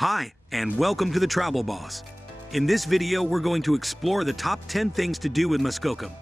Hi, and welcome to the Travel Boss. In this video, we're going to explore the top 10 things to do in Muskoka.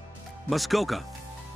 Muskoka,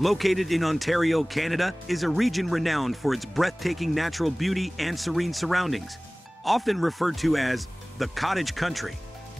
located in Ontario, Canada, is a region renowned for its breathtaking natural beauty and serene surroundings. Often referred to as the cottage country,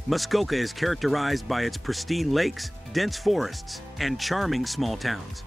Muskoka is characterized by its pristine lakes, dense forests, and charming small towns.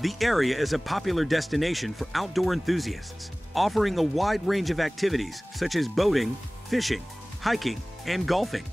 The area is a popular destination for outdoor enthusiasts, offering a wide range of activities such as boating, fishing, hiking, and golfing.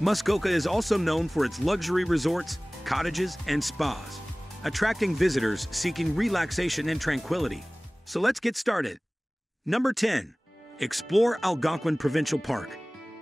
Muskoka is also known for its luxury resorts, cottages, and spas, attracting visitors seeking relaxation and tranquility. So let's get started. Number 10. Explore Algonquin Provincial Park.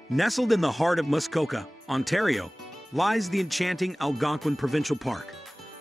Nestled in the heart of Muskoka, Ontario, lies the enchanting Algonquin Provincial Park,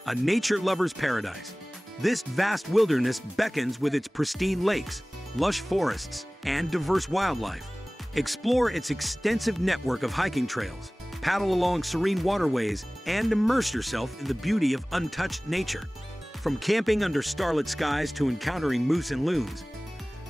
a nature lover's paradise. This vast wilderness beckons with its pristine lakes, lush forests, and diverse wildlife. Explore its extensive network of hiking trails, paddle along serene waterways, and immerse yourself in the beauty of untouched nature. From camping under starlit skies to encountering moose and loons,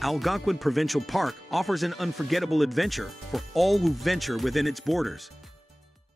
Algonquin Provincial Park offers an unforgettable adventure for all who venture within its borders.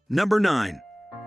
Number 9.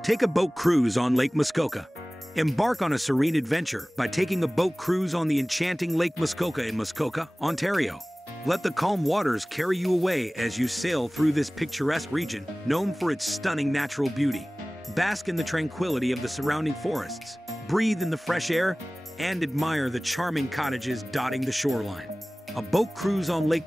Take a boat cruise on Lake Muskoka. Embark on a serene adventure by taking a boat cruise on the enchanting Lake Muskoka in Muskoka, Ontario. Let the calm waters carry you away as you sail through this picturesque region known for its stunning natural beauty. Bask in the tranquility of the surrounding forests, breathe in the fresh air, and admire the charming cottages dotting the shoreline. A boat cruise on Lake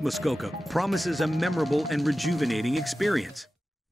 Muskoka promises a memorable and rejuvenating experience.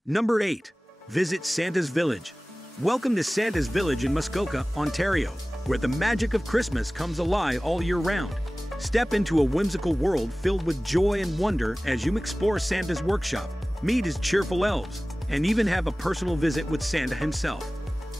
Number 8. Visit Santa's Village. Welcome to Santa's Village in Muskoka, Ontario, where the magic of Christmas comes alive all year round. Step into a whimsical world filled with joy and wonder as you explore Santa's workshop, meet his cheerful elves, and even have a personal visit with Santa himself.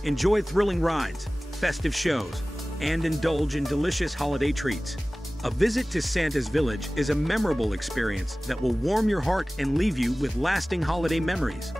Enjoy thrilling rides, festive shows, and indulge in delicious holiday treats. A visit to Santa's Village is a memorable experience that will warm your heart and leave you with lasting holiday memories.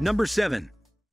Number 7.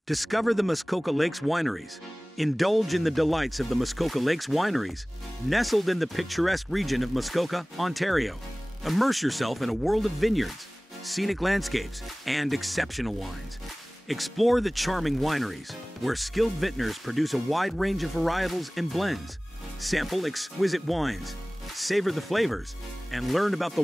Discover the Muskoka Lakes Wineries. Indulge in the delights of the Muskoka Lakes Wineries, nestled in the picturesque region of Muskoka, Ontario. Immerse yourself in a world of vineyards, scenic landscapes, and exceptional wines. Explore the charming wineries, where skilled vintners produce a wide range of varietals and blends. Sample exquisite wines, savor the flavors, and learn about the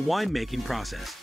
winemaking process.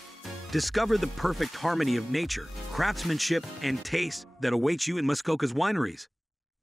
Discover the perfect harmony of nature, craftsmanship, and taste that awaits you in Muskoka's wineries.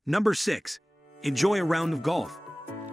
Number 6. Enjoy a round of golf.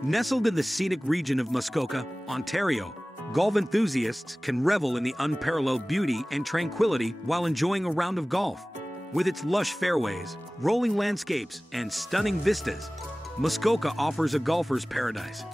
Nestled in the scenic region of Muskoka, Ontario, golf enthusiasts can revel in the unparalleled beauty and tranquility while enjoying a round of golf. With its lush fairways, rolling landscapes, and stunning vistas, Muskoka offers a golfer's paradise.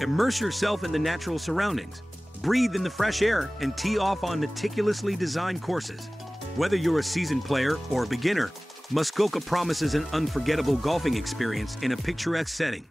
Immerse yourself in the natural surroundings, breathe in the fresh air, and tee off on meticulously designed courses. Whether you're a seasoned player or a beginner, Muskoka promises an unforgettable golfing experience in a picturesque setting.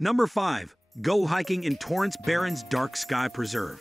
Number 5. Go hiking in Torrance Barrens Dark Sky Preserve.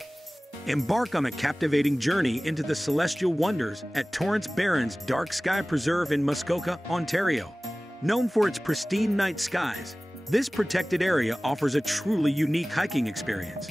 Embark on a captivating journey into the celestial wonders at Torrance Barrens Dark Sky Preserve in Muskoka, Ontario. Known for its pristine night skies, this protected area offers a truly unique hiking experience.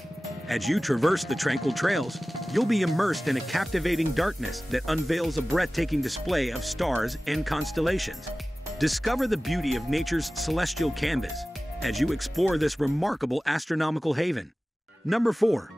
As you traverse the tranquil trails, you'll be immersed in a captivating darkness that unveils a breathtaking display of stars and constellations. Discover the beauty of nature's celestial canvas as you explore this remarkable astronomical haven. Number 4.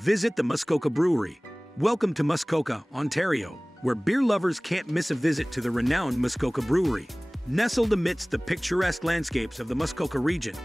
Visit the Muskoka Brewery. Welcome to Muskoka, Ontario, where beer lovers can't miss a visit to the renowned Muskoka Brewery. Nestled amidst the picturesque landscapes of the Muskoka region,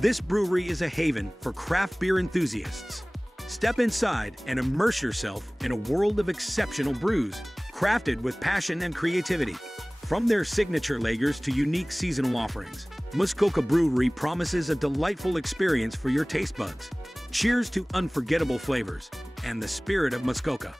this brewery is a haven for craft beer enthusiasts. Step inside and immerse yourself in a world of exceptional brews, crafted with passion and creativity. From their signature lagers to unique seasonal offerings, Muskoka Brewery promises a delightful experience for your taste buds. Cheers to unforgettable flavors and the spirit of Muskoka.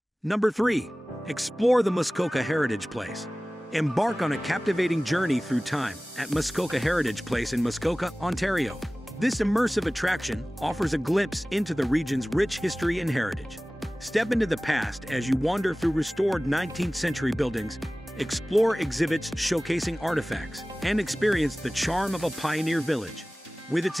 Number 3. Explore the Muskoka Heritage Place. Embark on a captivating journey through time at Muskoka Heritage Place in Muskoka, Ontario. This immersive attraction offers a glimpse into the region's rich history and heritage. Step into the past as you wander through restored 19th century buildings, explore exhibits showcasing artifacts, and experience the charm of a pioneer village. With its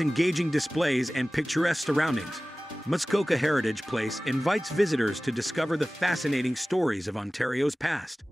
engaging displays and picturesque surroundings, Muskoka Heritage Place invites visitors to discover the fascinating stories of Ontario's past.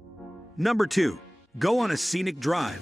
Number 2. Go on a scenic drive.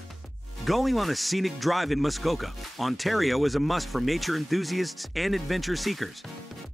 Going on a scenic drive in Muskoka, Ontario is a must for nature enthusiasts and adventure seekers.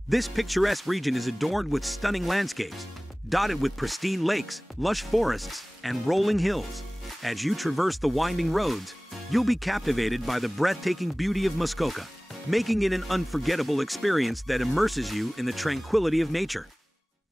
This picturesque region is adorned with stunning landscapes, dotted with pristine lakes, lush forests, and rolling hills. As you traverse the winding roads, you'll be captivated by the breathtaking beauty of Muskoka, making it an unforgettable experience that immerses you in the tranquility of nature.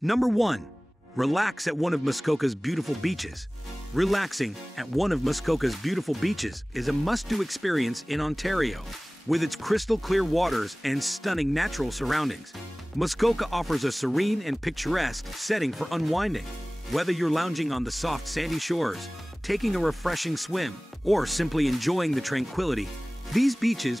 Number 1. Relax at one of Muskoka's beautiful beaches. Relaxing at one of Muskoka's beautiful beaches is a must-do experience in Ontario. With its crystal clear waters and stunning natural surroundings, Muskoka offers a serene and picturesque setting for unwinding. Whether you're lounging on the soft sandy shores, taking a refreshing swim, or simply enjoying the tranquility, these beaches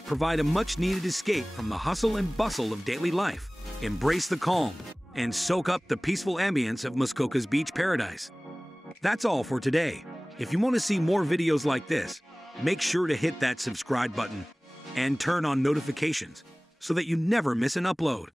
provide a much-needed escape from the hustle and bustle of daily life. Embrace the calm and soak up the peaceful ambience of Muskoka's beach paradise. That's all for today. If you want to see more videos like this, make sure to hit that subscribe button and turn on notifications so that you never miss an upload.